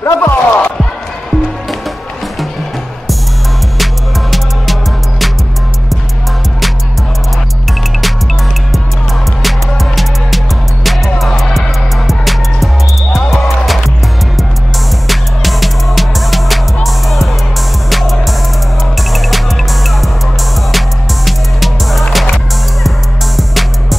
Bravo!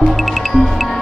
Thank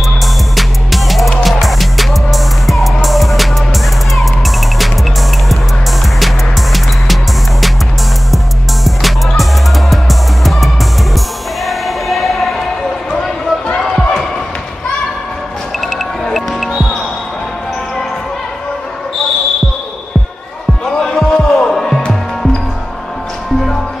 Thank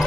you.